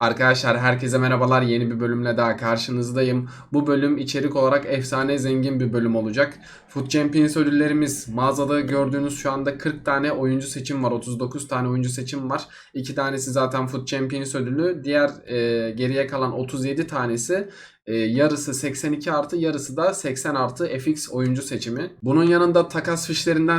Arkadaşlar herkese merhabalar. Yeni bir bölümle daha karşınızdayım. Bu bölüm içerik olarak efsane zengin bir bölüm olacak. Food Champions ödüllerimiz mağazada gördüğünüz şu anda 40 tane oyuncu seçim var. 39 tane oyuncu seçim var. 2 tanesi zaten Food Champions ödülü. Diğer e, geriye kalan 37 tanesi e, yarısı 82 artı yarısı da 80 artı FX oyuncu seçimi. Bunun yanında takas fişlerinden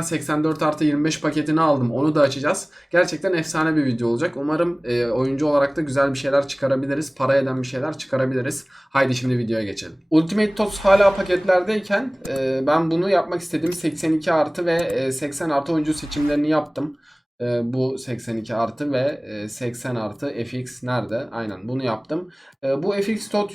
84 artı 25 paketini aldım. Onu da açacağız. Gerçekten efsane bir video olacak. Umarım e, oyuncu olarak da güzel bir şeyler çıkarabiliriz. Para eden bir şeyler çıkarabiliriz. Haydi şimdi videoya geçelim. Ultimate Tots hala paketlerdeyken e, ben bunu yapmak istedim. 82 artı ve e, 80 artı oyuncu seçimlerini yaptım. E, bu 82 artı ve e, 80 artı FX nerede? Aynen bunu yaptım. E, bu FX tot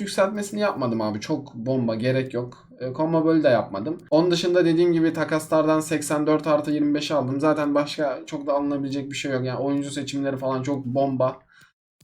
yükseltmesini yapmadım abi. Çok bomba gerek yok. E, combo bölü de yapmadım. Onun dışında dediğim gibi takaslardan 84 artı 25 aldım. Zaten başka çok da alınabilecek bir şey yok. Yani oyuncu seçimleri falan çok bomba.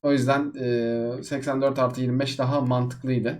O yüzden e, 84 artı 25 daha mantıklıydı.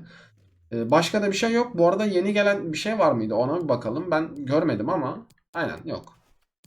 E, başka da bir şey yok. Bu arada yeni gelen bir şey var mıydı? Ona bir bakalım. Ben görmedim ama aynen yok.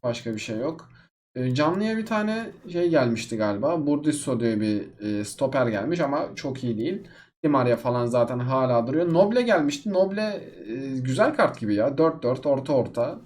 Başka bir şey yok. E, Canlı'ya bir tane şey gelmişti galiba. Burdisso diye bir e, stoper gelmiş ama çok iyi değil. Di Maria falan zaten hala duruyor. Noble gelmişti. Noble e, güzel kart gibi ya. 4-4 orta orta.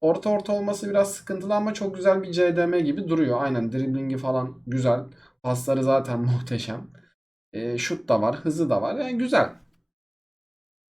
Orta orta olması biraz sıkıntılı ama çok güzel bir CDM gibi duruyor. Aynen driblingi falan güzel. Pasları zaten muhteşem. E, şut da var, hızı da var. Yani güzel.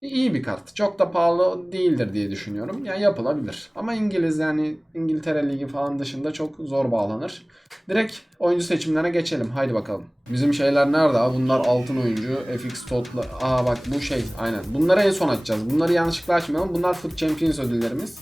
İyi bir kart. Çok da pahalı değildir diye düşünüyorum. Yani yapılabilir. Ama İngiliz yani İngiltere Ligi falan dışında çok zor bağlanır. Direkt oyuncu seçimlerine geçelim. Haydi bakalım. Bizim şeyler nerede? Bunlar altın oyuncu. FX Tot'la. Aa bak bu şey. Aynen. Bunları en son açacağız. Bunları yanlışlıkla açmayalım. Bunlar Foot Champions ödüllerimiz.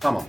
Tamam.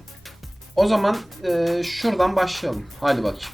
O zaman eee, şuradan başlayalım. Haydi bakayım.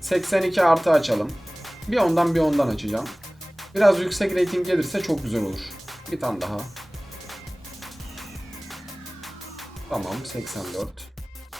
82 artı açalım. Bir ondan bir ondan açacağım. Biraz yüksek rating gelirse çok güzel olur. Bir tane daha. Tamam 84.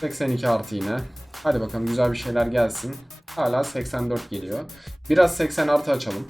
82 artı yine. Hadi bakalım güzel bir şeyler gelsin. Hala 84 geliyor. Biraz 80 artı açalım.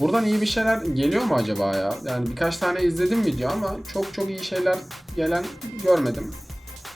Buradan iyi bir şeyler geliyor mu acaba ya? Yani birkaç tane izledim video ama çok çok iyi şeyler gelen görmedim.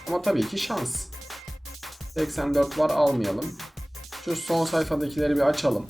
Ama tabii ki şans. 84 var almayalım. Şu son sayfadakileri bir açalım.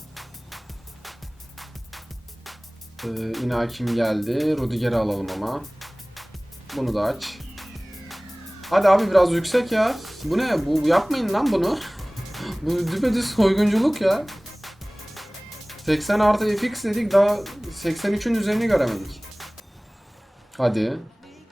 Ee, İna kim geldi? Rudiger'i alalım ama. Bunu da aç. Hadi abi biraz yüksek ya. Bu ne? Bu yapmayın lan bunu. Bu düpedüz soygunculuk ya. 80 artı FX dedik daha 83'ün üzerini göremedik. Hadi.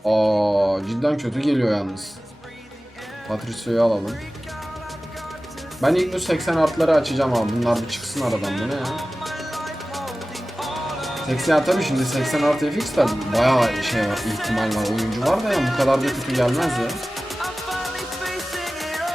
Aa cidden kötü geliyor yalnız. Patricio'yu alalım. Ben bu 80 artları açacağım abi. Bunlar bir çıksın aradan. Bu ne ya? 80 tabii şimdi 80 artı FX de bayağı şey var, ihtimal var, oyuncu var da ya bu kadar da kötü gelmez ya.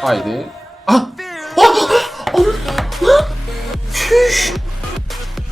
Haydi. Ah! Ah! Lan! Şuş!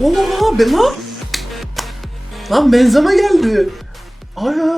Oha be lan! Lan Benzema geldi. Aya!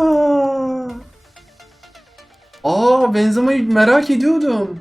Aa Benzema'yı merak ediyordum.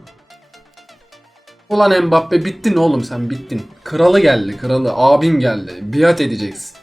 Ulan Mbappe bittin oğlum sen bittin. Kralı geldi kralı. Abim geldi. Biat edeceksin.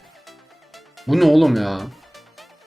Bu ne oğlum ya?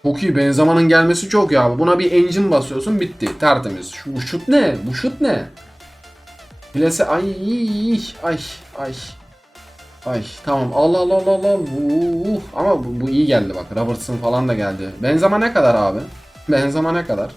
Çok iyi. Benzema'nın gelmesi çok ya. Buna bir engine basıyorsun bitti. Tertemiz. Şu bu şut ne? Bu şut ne? Bilese ay ay ay. Ay tamam Allah Allah Allah Allah. Uh, ama bu, bu iyi geldi bak. Robertson falan da geldi. Benzema ne kadar abi? Benzema ne kadar?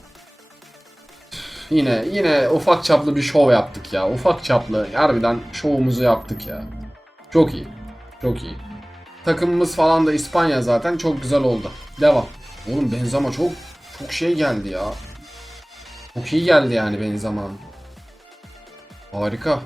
Yine yine ufak çaplı bir şov yaptık ya. Ufak çaplı. Harbiden şovumuzu yaptık ya. Çok iyi. Çok iyi. Takımımız falan da İspanya zaten çok güzel oldu. Devam. Oğlum Benzema çok çok şey geldi ya. Çok iyi geldi yani Benzema. Harika.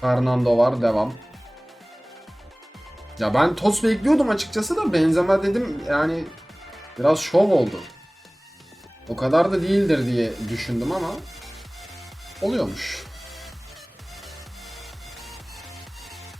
Fernando var devam. Ya ben Tos bekliyordum açıkçası da Benzema dedim yani biraz şov oldu. O kadar da değildir diye düşündüm ama oluyormuş.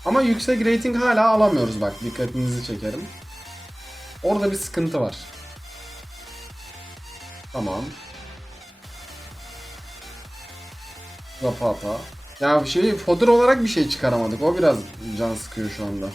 Ama yüksek rating hala alamıyoruz bak dikkatinizi çekerim. Orada bir sıkıntı var. Tamam. Zapata. Ya şey fodder olarak bir şey çıkaramadık. O biraz can sıkıyor şu anda.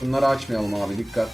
Bunları açmayalım abi dikkat.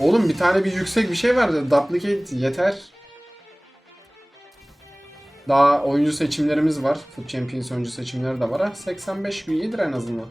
Oğlum bir tane bir yüksek bir şey verdi. Duplicate yeter. Daha oyuncu seçimlerimiz var. Foot Champions oyuncu seçimleri de var. Ha, 85 iyidir en azından.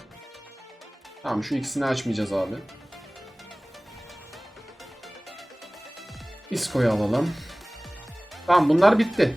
Tamam şu ikisini açmayacağız abi. Isco'yu alalım. Tamam bunlar bitti.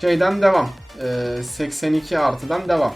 Şeyden devam. Ee, 82 artıdan devam.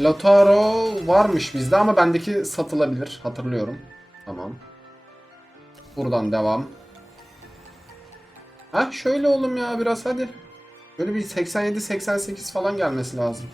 Lautaro varmış bizde ama bendeki satılabilir. Hatırlıyorum. Tamam. Buradan devam. Ha şöyle oğlum ya biraz hadi. Böyle bir 87-88 falan gelmesi lazım.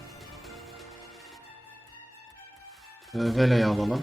Ee, Vele'yi alalım.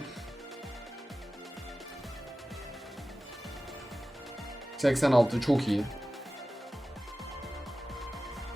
86 çok iyi.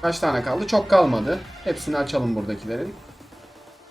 Kaç tane kaldı? Çok kalmadı. Hepsini açalım buradakilerin.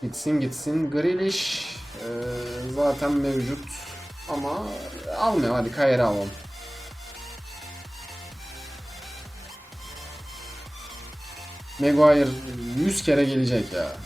Gitsin gitsin. Grealish e, zaten mevcut. Ama almıyor. Hadi Kayer'i alalım. Maguire 100 kere gelecek ya.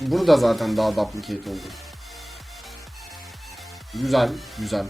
Burada zaten daha duplicate oldu. Güzel, güzel.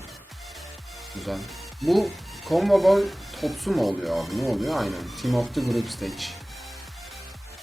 Güzel. Bu combo ball topsu mu oluyor abi? Ne oluyor? Aynen. Team of the Group Stage.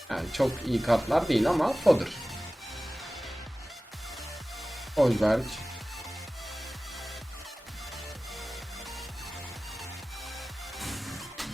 Yani çok iyi kartlar değil ama fodder. Holberg.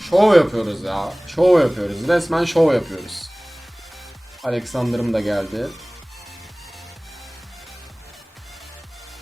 Şov yapıyoruz ya. Şov yapıyoruz. Resmen şov yapıyoruz. Alexander'ım da geldi.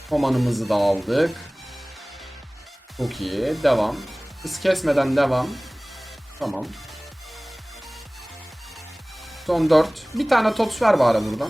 Komanımızı da aldık. Çok iyi. Devam. Hız kesmeden devam. Tamam. Son 4. Bir tane tots ver bari buradan.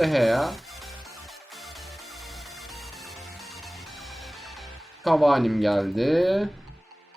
Ehe ya. Cavani'm geldi.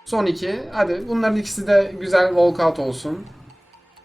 Son 2. Hadi bunların ikisi de güzel walkout olsun.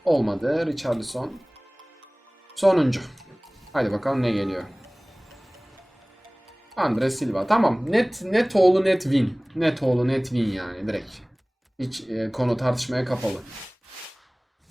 Olmadı. Richarlison. Sonuncu. Hadi bakalım ne geliyor. Andre Silva. Tamam. Net net oğlu net win. Net oğlu net win yani direkt. Hiç e, konu tartışmaya kapalı.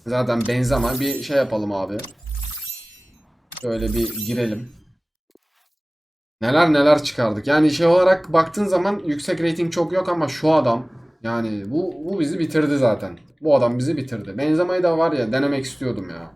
Zaten Benzema bir şey yapalım abi. Şöyle bir girelim. Neler neler çıkardık. Yani şey olarak baktığın zaman yüksek rating çok yok ama şu adam yani bu bu bizi bitirdi zaten. Bu adam bizi bitirdi. Benzema'yı da var ya denemek istiyordum ya.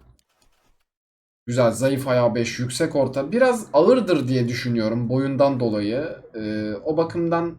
Güzel zayıf ayağı 5 yüksek orta. Biraz ağırdır diye düşünüyorum boyundan dolayı. Ee, o bakımdan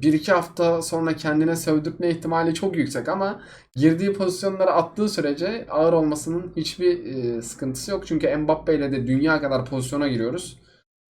1-2 hafta sonra kendine sövdürtme ihtimali çok yüksek ama girdiği pozisyonlara attığı sürece ağır olmasının hiçbir e, sıkıntısı yok. Çünkü Mbappe ile de dünya kadar pozisyona giriyoruz.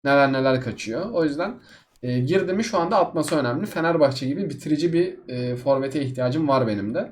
Neler neler kaçıyor. O yüzden e, girdi mi şu anda atması önemli. Fenerbahçe gibi bitirici bir e, forvete ihtiyacım var benim de.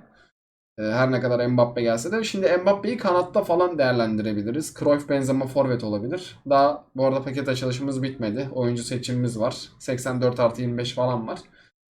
Her ne kadar Mbappe gelse de. Şimdi Mbappe'yi kanatta falan değerlendirebiliriz. Cruyff Benzema forvet olabilir. Daha bu arada paket açılışımız bitmedi. Oyuncu seçimimiz var. 84 artı 25 falan var.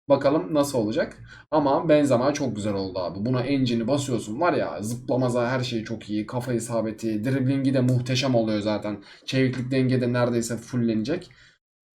Bakalım nasıl olacak. Ama Benzema çok güzel oldu abi. Buna engine'i basıyorsun var ya zıplamaza her şey çok iyi. Kafa isabeti, driblingi de muhteşem oluyor zaten. Çeviklik dengede neredeyse fullenecek.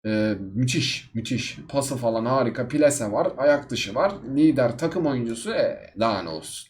Ee, müthiş, müthiş. Pası falan harika. Plase var, ayak dışı var. Lider takım oyuncusu e, daha ne olsun.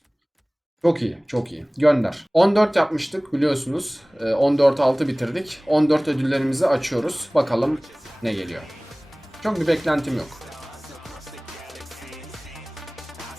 Çok iyi, çok iyi. Gönder. 14 yapmıştık biliyorsunuz. Ee, 14-6 bitirdik. 14 ödüllerimizi açıyoruz. Bakalım ne geliyor. Çok bir beklentim yok.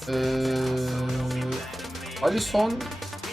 Ee, Alisson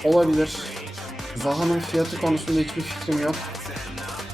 olabilir. Zaha'nın fiyatı konusunda hiçbir fikrim yok.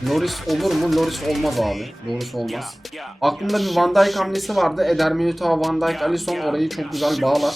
Loris olur mu? Loris olmaz abi. Loris olmaz. Aklımda bir Van Dijk hamlesi vardı. Eder Militao, Van Dijk, Alisson orayı çok güzel bağlar.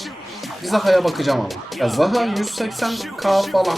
Bir Zaha'ya bakacağım ama. Ya Zaha 180k falan.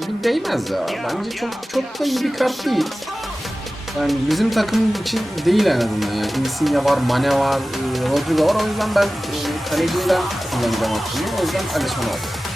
Bu değmez ya. Bence çok çok da iyi bir kart değil. Yani bizim takım için değil en azından yani. Insigne var, Mane var, e, Rodrigo var. O yüzden ben kaleciden kullanacağım aklımı. O yüzden Alisson aldım.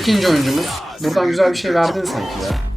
İkinci oyuncumuz. Buradan güzel bir şey verdin sanki ya.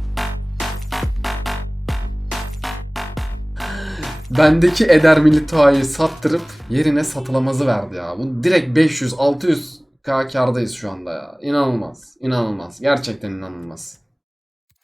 Bendeki Eder Militao'yu sattırıp yerine satılamazı verdi ya. Bu direkt 500-600 k kardayız şu anda ya. İnanılmaz. İnanılmaz. Gerçekten inanılmaz.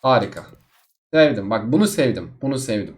Harika. Sevdim. Bak bunu sevdim. Bunu sevdim.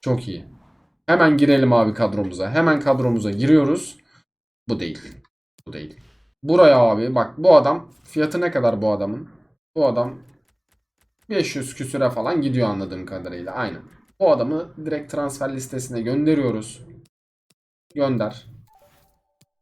Çok iyi. Hemen girelim abi kadromuza. Hemen kadromuza giriyoruz. Bu değil. Bu değil. Buraya abi bak bu adam fiyatı ne kadar bu adamın? Bu adam 500 küsüre falan gidiyor anladığım kadarıyla. Aynen. Bu adamı direkt transfer listesine gönderiyoruz. Gönder.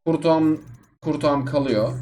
Kurtuğam, Kurtuğam kalıyor.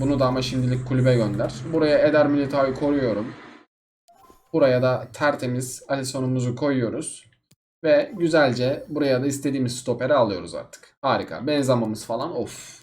Bunu da ama şimdilik kulübe gönder. Buraya Eder Milita'yı koruyorum. Buraya da tertemiz Alisson'umuzu koyuyoruz. Ve güzelce buraya da istediğimiz stoperi alıyoruz artık. Harika. Benzamamız falan of.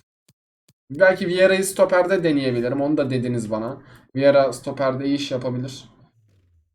Belki Vieira'yı stoperde deneyebilirim. Onu da dediniz bana. Vieira stoperde iyi iş yapabilir.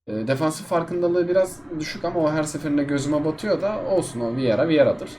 E, defansif farkındalığı biraz düşük ama o her seferinde gözüme batıyor da olsun o Vieira Vieira'dır.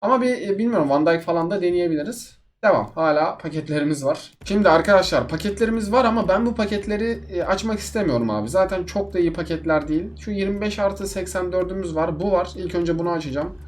Ama bir e, bilmiyorum Van Dijk falan da deneyebiliriz. Devam. Hala paketlerimiz var. Şimdi arkadaşlar paketlerimiz var ama ben bu paketleri e, açmak istemiyorum abi. Zaten çok da iyi paketler değil. Şu 25 artı 84'ümüz var. Bu var. İlk önce bunu açacağım.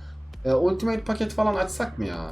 E, Ultimate paket falan açsak mı ya?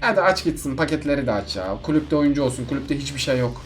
Hadi aç gitsin. Paketleri de aç ya. Kulüpte oyuncu olsun. Kulüpte hiçbir şey yok.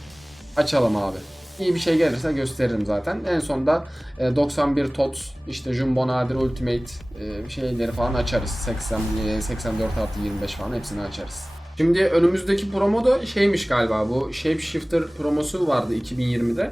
Açalım abi. İyi bir şey gelirse gösteririm zaten. En sonda e, 91 TOTS, işte Jumbo Nadir Ultimate e, şeyleri falan açarız. 80, e, 84 artı 25 falan hepsini açarız. Şimdi önümüzdeki promo da şeymiş galiba bu Shapeshifter promosu vardı 2020'de.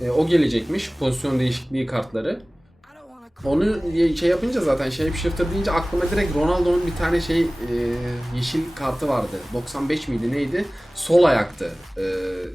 E, o gelecekmiş pozisyon değişikliği kartları. Onu şey yapınca zaten Shapeshifter deyince aklıma direkt Ronaldo'nun bir tane şey e, yeşil kartı vardı. 95 miydi neydi? Sol ayaktı. E,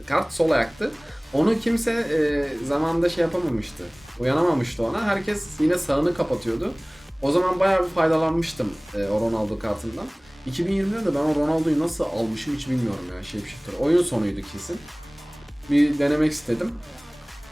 kart sol ayaktı. Onu kimse e, zamanında şey yapamamıştı. Uyanamamıştı ona. Herkes yine sağını kapatıyordu. O zaman bayağı bir faydalanmıştım e, o Ronaldo kartından. 2020'de de ben o Ronaldo'yu nasıl almışım hiç bilmiyorum ya Shapeshifter. Oyun sonuydu kesin. Bir denemek istedim.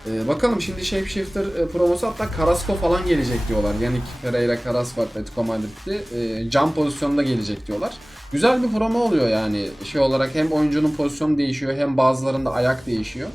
Ee, bakalım şimdi Shapeshifter e, promosu hatta Carrasco falan gelecek diyorlar. Yannick Pereira Carrasco Atletico Madrid'li. E, cam pozisyonda gelecek diyorlar. Güzel bir promo oluyor yani. Şey olarak hem oyuncunun pozisyonu değişiyor hem bazılarında ayak değişiyor.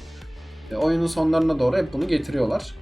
E, oyunun sonlarına doğru hep bunu getiriyorlar.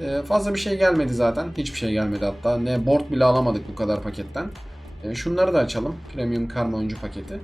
E, fazla bir şey gelmedi zaten. Hiçbir şey gelmedi hatta. Ne board bile alamadık bu kadar paketten. E, şunları da açalım. Premium Karma oyuncu paketi.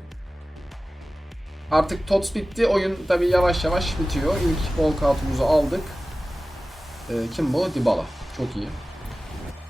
Artık TOTS bitti. Oyun tabi yavaş yavaş bitiyor. İlk walkout'umuzu aldık. Ee, kim bu? Dybala. Çok iyi.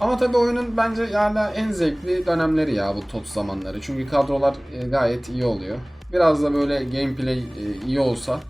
Ama tabi oyunun bence yani en zevkli dönemleri ya bu TOTS zamanları. Çünkü kadrolar e, gayet iyi oluyor. Biraz da böyle gameplay e, iyi olsa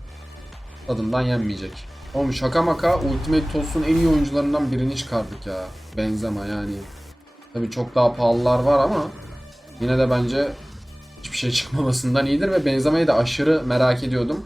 tadından yenmeyecek. Oğlum şaka maka Ultimate TOTS'un en iyi oyuncularından birini çıkardık ya. Benzema yani. Tabi çok daha pahalılar var ama yine de bence hiçbir şey çıkmamasından iyidir ve Benzema'yı da aşırı merak ediyordum.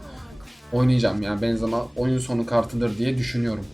Oynayacağım yani Benzema oyun sonu kartıdır diye düşünüyorum.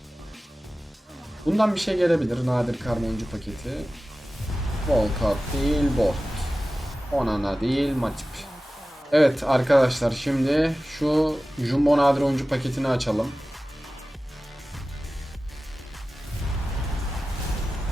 Bundan bir şey gelebilir. Nadir karma oyuncu paketi. Volkat değil, Bolt. Onana değil, Matip. Evet arkadaşlar şimdi şu Jumbo Nadir oyuncu paketini açalım.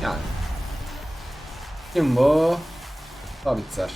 Yani. Bu? Sabitzer.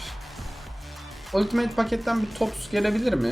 Ultimate paketten bir Tops gelebilir mi?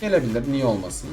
Gelebilir. Niye olmasın?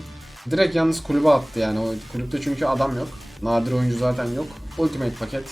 Direkt yalnız kulübe attı yani. O kulüpte çünkü adam yok. Nadir oyuncu zaten yok. Ultimate paket.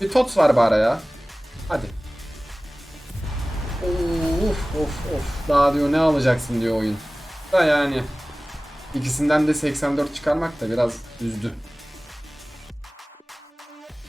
Bir Tots var bari ya. Hadi. Of of of. Daha diyor ne alacaksın diyor oyun. Da yani. ikisinden de 84 çıkarmak da biraz üzdü.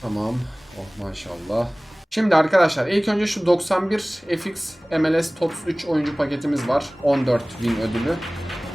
Tamam. Oh maşallah. Şimdi arkadaşlar ilk önce şu 91 FX MLS TOTS 3 oyuncu paketimiz var. 14 win ödülü.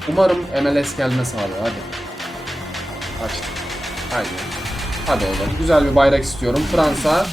Umarım MLS gelmez abi hadi. Açtık. Haydi. Hadi oğlum. Güzel bir bayrak istiyorum. Fransa.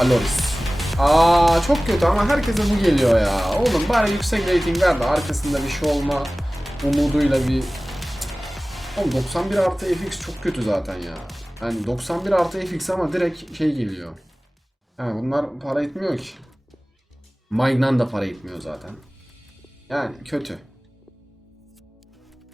Aloris. Aa çok kötü ama herkese bu geliyor ya. Oğlum bari yüksek rating ver de arkasında bir şey olma umuduyla bir... Oğlum 91 artı FX çok kötü zaten ya. Yani 91 artı FX ama direkt şey geliyor. Ha, bunlar para etmiyor ki. Magnan da para etmiyor zaten. Yani kötü.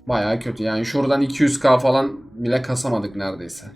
Bayağı kötü. Yani şuradan 200k falan bile kasamadık neredeyse.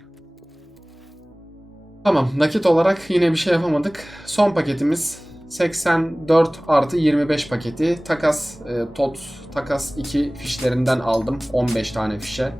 Tamam nakit olarak yine bir şey yapamadık. Son paketimiz 84 artı 25 paketi. Takas e, TOT takas 2 fişlerinden aldım. 15 tane fişe.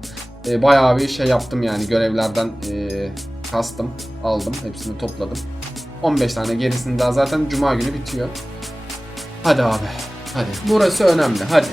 E, bayağı bir şey yaptım yani görevlerden e, kastım. Aldım. Hepsini topladım. 15 tane gerisini daha zaten cuma günü bitiyor. Hadi abi. Hadi. Burası önemli. Hadi.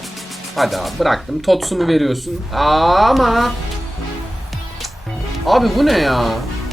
Hadi abi bıraktım. Totsumu veriyorsun. Ama Abi bu ne ya?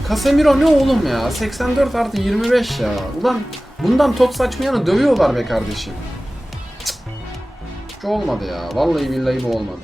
Casemiro ne oğlum ya? 84 artı 25 ya. Ulan bundan tot saçmayanı dövüyorlar be kardeşim. Cık. Hiç olmadı ya. Vallahi billahi bu olmadı.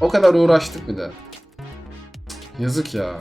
O kadar uğraştık bir de. Yazık ya.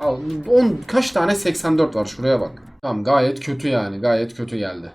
Al 10 kaç tane 84 var şuraya bak. Tamam gayet kötü yani gayet kötü geldi.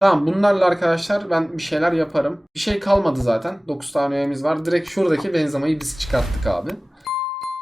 Tamam bunlarla arkadaşlar ben bir şeyler yaparım. Bir şey kalmadı zaten. 9 tane üyemiz var. Direkt şuradaki Benzema'yı biz çıkarttık abi.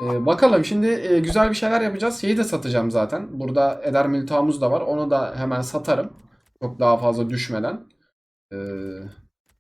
Ee, bakalım şimdi e, güzel bir şeyler yapacağız. Şeyi de satacağım zaten. Burada Eder Militaumuz da var. Onu da hemen satarım. Çok daha fazla düşmeden. Ee,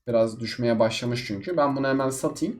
biraz düşmeye başlamış çünkü. Ben bunu hemen satayım.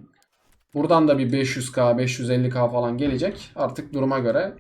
Buradan da bir 500k, 550k falan gelecek. Artık duruma göre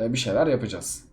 e, bir şeyler yapacağız.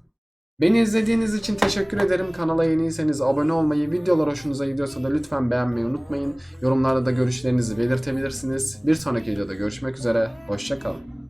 Beni izlediğiniz için teşekkür ederim. Kanala yeniyseniz abone olmayı, videolar hoşunuza gidiyorsa da lütfen beğenmeyi unutmayın. Yorumlarda da görüşlerinizi belirtebilirsiniz. Bir sonraki videoda görüşmek üzere. Hoşçakalın.